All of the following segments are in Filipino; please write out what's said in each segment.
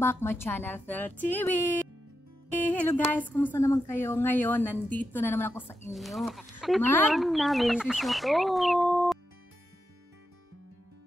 back my channel, Phil TV! Hello guys, kumusta naman kayo? Ngayon, nandito na naman ako sa inyo. Mag namin to.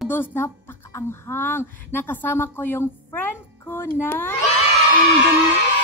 Dos napakaanghang. Nakasama ko yung friend ko na Indonesia.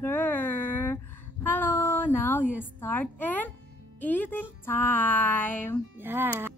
Girl. Hello, now you start and eating time. Yeah.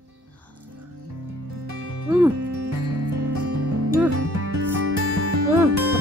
Mm. Mm.